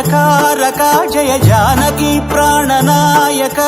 తారక జయ జానకి ప్రాణనాయక.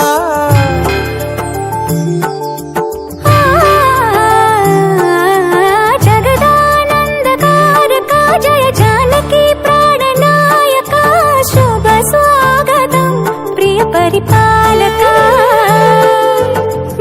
జగదానందకారక జయ జానకి ప్రాణనాయక. శుభ స్వాగతం ప్రియ పరిపాలక.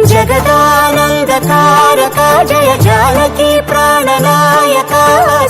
జగదానందకారక జయ జానకి ప్రాణనాయక.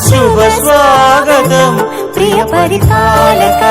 శుభ స్వాగతం పరిపాలక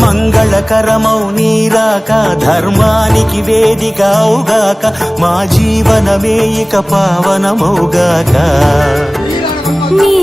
మంగళకరమౌ నీరాక ధర్మానికి వేదిక అవుగాక మా జీవనమే ఇక పావనమౌగాక. నీ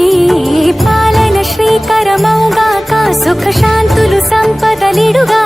పాలన శ్రీకరమౌగాక సుఖ శాంతులు సంపదలిడుగా.